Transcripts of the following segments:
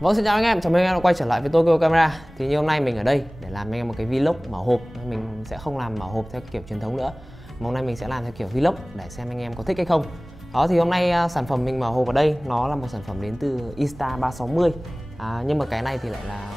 Vâng xin chào anh em, chào mừng anh em đã quay trở lại với Tokyo Camera. Thì như hôm nay mình ở đây để làm anh em một cái vlog mở hộp. Mình sẽ không làm mở hộp theo kiểu truyền thống nữa. Mà hôm nay mình sẽ làm theo kiểu vlog để xem anh em có thích hay không. Đó thì hôm nay à, sản phẩm mình mở hộp ở đây nó là một sản phẩm đến từ Insta360 à, Nhưng mà cái này thì lại là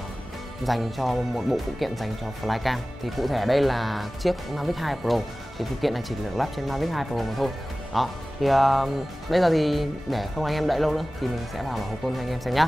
dành cho một bộ phụ kiện dành cho flycam. Thì cụ thể ở đây là chiếc Mavic 2 Pro. Thì phụ kiện này chỉ được lắp trên Mavic 2 Pro mà thôi. Đó thì uh, bây giờ thì để không anh em đợi lâu nữa thì mình sẽ vào mở hộp luôn cho anh em xem nhá.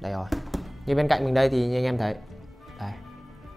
Đây rồi. Như bên cạnh mình đây thì như anh em thấy. Đây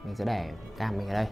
mình sẽ để cam mình ở đây.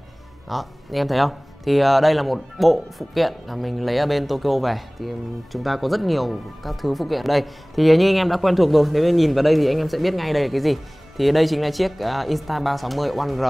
Đó anh em thấy không? Thì ờ, đây là một bộ phụ kiện là mình lấy ở bên Tokyo về. Thì chúng ta có rất nhiều các thứ phụ kiện ở đây. Thì ờ, như anh em đã quen thuộc rồi nếu như nhìn vào đây thì anh em sẽ biết ngay đây là cái gì. Thì đây chính là chiếc ờ, Insta360 One R.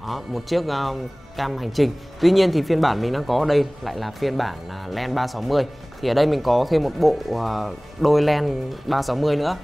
Đó, một chiếc cam hành trình. Tuy nhiên thì phiên bản mình đang có ở đây lại là phiên bản len 360 thì ở đây mình có thêm một bộ đôi len 360 nữa.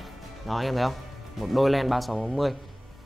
Đó anh em thấy không? Một đôi lens 3640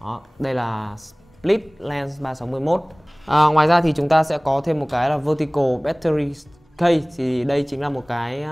đó đây là split lens 361 à, ngoài ra thì chúng ta sẽ có thêm một cái là vertical battery case. Thì đây chính là một cái,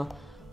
uh,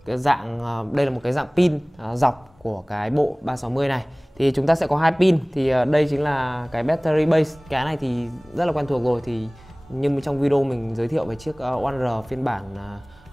cái dạng uh, đây là một cái dạng pin uh, dọc của cái bộ 360 này. Thì chúng ta sẽ có hai pin. Thì đây chính là cái battery base. Cái này thì rất là quen thuộc rồi. Thì nhưng trong video mình giới thiệu về chiếc One R phiên bản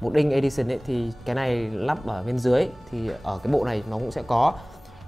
một inch edition ấy thì cái này lắp ở bên dưới thì ở cái bộ này nó cũng sẽ có.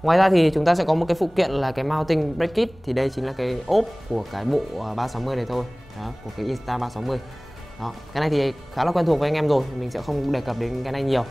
Ngoài ra thì chúng ta sẽ có một cái phụ kiện là cái mounting bracket thì đây chính là cái ốp của cái bộ ờ, 360 này thôi. Đó, của cái Insta 360 đó cái này thì khá là quen thuộc với anh em rồi mình sẽ không đề cập đến cái này nhiều.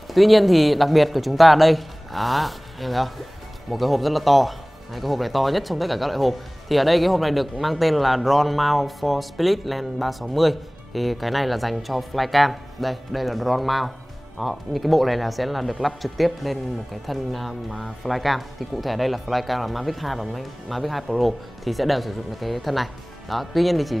Tuy nhiên thì đặc biệt của chúng ta ở đây đó, em thấy không? Một cái hộp rất là to. Đấy, cái hộp này to nhất trong tất cả các loại hộp. Thì ở đây cái hộp này được mang tên là drone mount for split lens 360 thì cái này là dành cho flycam. Đây đây là drone mount đó, như cái bộ này là sẽ là được lắp trực tiếp lên một cái thân à, mà flycam. Thì cụ thể đây là flycam là Mavic 2 và Mavic 2 Pro thì sẽ đều sử dụng được cái thân này. Đó tuy nhiên thì chỉ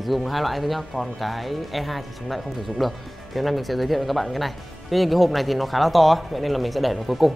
dùng hai loại thôi nhá còn cái E2 thì chúng ta không sử dụng được. Thì hôm nay mình sẽ giới thiệu với các bạn cái này. Tuy nhiên cái hộp này thì nó khá là to vậy nên là mình sẽ để nó cuối cùng.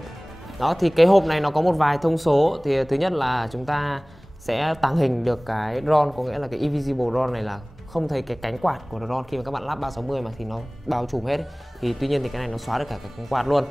Đó thì cái hộp này nó có một vài thông số. Thì thứ nhất là chúng ta sẽ tàng hình được cái drone có nghĩa là cái invisible drone này là không thấy cái cánh quạt của drone. Khi mà các bạn lắp 360 mà thì nó bao trùm hết ấy. thì tuy nhiên thì cái này nó xóa được cả cái cánh quạt luôn.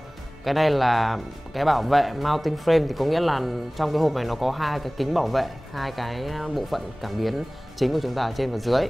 Cái này là cái bảo vệ mounting frame thì có nghĩa là trong cái hộp này nó có hai cái kính bảo vệ hai cái bộ phận cảm biến chính của chúng ta ở trên và dưới.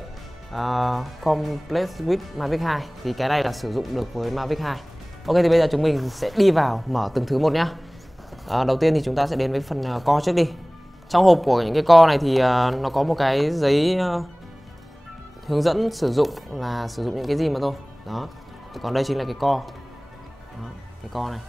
À, uh, complete with Mavic 2 thì cái này là sử dụng được với Mavic 2 Ok thì bây giờ chúng mình sẽ đi vào mở từng thứ một nhá. Uh, đầu tiên thì chúng ta sẽ đến với phần à, uh, co trước đi. Trong hộp của những cái co này thì uh, nó có một cái giấy uh, hướng dẫn sử dụng là sử dụng những cái gì mà thôi. Đó. Còn đây chính là cái co. Đó, cái co này.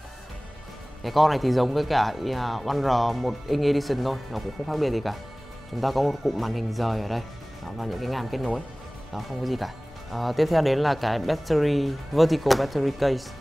Cái co này thì giống với cả à, One R một inch edition thôi nó cũng không khác biệt gì cả. Chúng ta có một cụm màn hình rời ở đây đó, và những cái ngàm kết nối. Đó không có gì cả. À, tiếp theo đến là cái battery vertical battery case.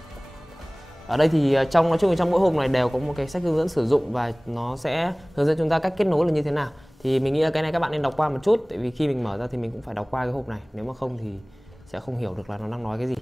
Ở đây thì à, trong nói chung là trong mỗi hộp này đều có một cái sách hướng dẫn sử dụng và nó sẽ hướng dẫn chúng ta cách kết nối là như thế nào thì mình nghĩ là cái này các bạn nên đọc qua một chút tại vì khi mình mở ra thì mình cũng phải đọc qua cái hộp này. Nếu mà không thì sẽ không hiểu được là nó đang nói cái gì.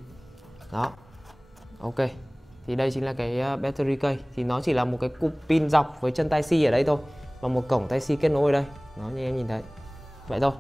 Đó. Ok. Thì đây chính là cái ờ, battery case thì nó chỉ là một cái cục pin dọc với chân tai C ở đây thôi và một cổng tai C kết nối ở đây. Nó như em nhìn thấy. Vậy thôi.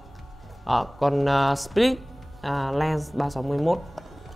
Ờ, ờ, à, còn uh, split uh, lens 361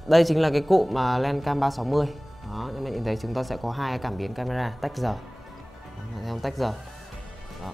đây chính là cái cụm mà uh, lens cam 360 đó nhưng mà nhìn thấy chúng ta sẽ có hai cảm biến camera tách giờ thấy không tách giờ đó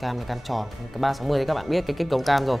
cam này cam tròn. Cái 360 thì các bạn biết cái kết cấu cam rồi.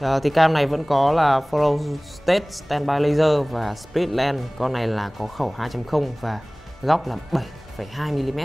À, thì cam này vẫn có là follow state standby laser và split lens con này là có khẩu 2.0 và góc là 7,2 mm.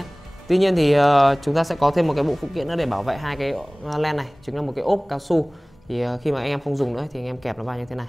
Tuy nhiên thì uh, chúng ta sẽ có thêm một cái bộ phụ kiện nữa để bảo vệ hai cái ờ, lens này. Chính là một cái ốp cao su. Thì uh, khi mà anh em không dùng nữa thì anh em kẹp nó vào như thế này.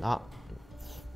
Đó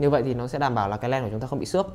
như vậy thì nó sẽ đảm bảo là cái len của chúng ta không bị xước.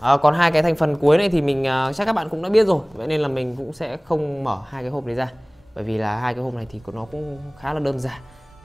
À, còn hai cái thành phần cuối này thì mình uh, chắc các bạn cũng đã biết rồi. Vậy nên là mình cũng sẽ không mở hai cái hộp này ra. Bởi vì là hai cái hộp này thì nó cũng khá là đơn giản.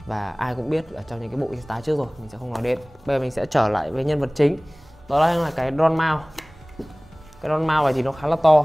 Và ai cũng biết ở trong những cái bộ Insta trước rồi mình sẽ không nói đến. Bây giờ mình sẽ trở lại với nhân vật chính. Đó là cái drone mount cái drone mount này thì nó khá là to.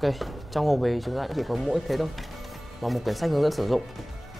Ok trong hộp về chúng ta chỉ có mỗi thế thôi. Và một quyển sách hướng dẫn sử dụng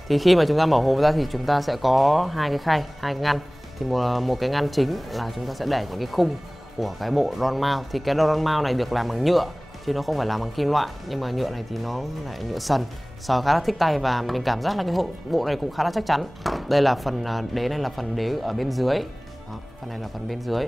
thì khi mà chúng ta mở hộp ra thì chúng ta sẽ có hai cái khay hai cái ngăn. Thì một, một cái ngăn chính là chúng ta sẽ để những cái khung của cái bộ ron mount thì cái ron mount này được làm bằng nhựa chứ nó không phải làm bằng kim loại. Nhưng mà nhựa này thì nó lại nhựa sần. Sờ khá là thích tay và mình cảm giác là cái hộ bộ này cũng khá là chắc chắn. Đây là phần à, đế này là phần đế ở bên dưới. Đó, phần này là phần bên dưới.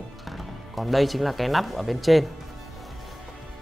Còn đây chính là cái nắp ở bên trên.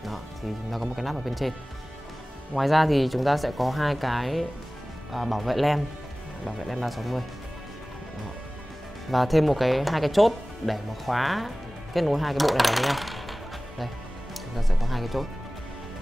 Đó, thì chúng ta có một cái nắp ở bên trên. Ngoài ra thì chúng ta sẽ có hai cái à, bảo vệ len. Bảo vệ len 360 đó. và thêm một cái hai cái chốt để mà khóa kết nối hai cái bộ này vào với nhau. Đây chúng ta sẽ có hai cái chốt.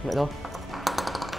Vậy thôi.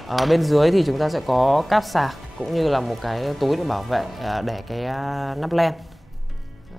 Ở bên dưới thì chúng ta sẽ có cáp sạc cũng như là một cái túi để bảo vệ à, để cái à, nắp len.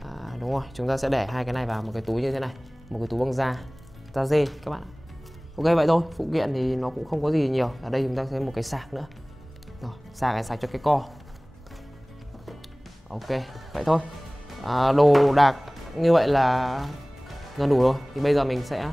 À, đúng rồi chúng ta sẽ để hai cái này vào một cái túi như thế này một cái túi băng da da dê các bạn ok vậy thôi. Phụ kiện thì nó cũng không có gì nhiều. Ở đây chúng ta sẽ một cái sạc nữa rồi sạc cái sạc cho cái co. Ok vậy thôi. À, đồ đạc như vậy là gần đủ rồi. Thì bây giờ mình sẽ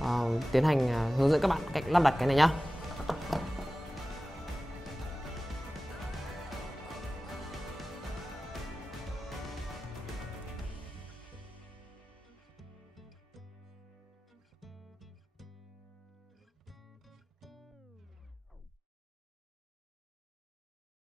uh, tiến hành uh, hướng dẫn các bạn cách lắp đặt cái này nhá.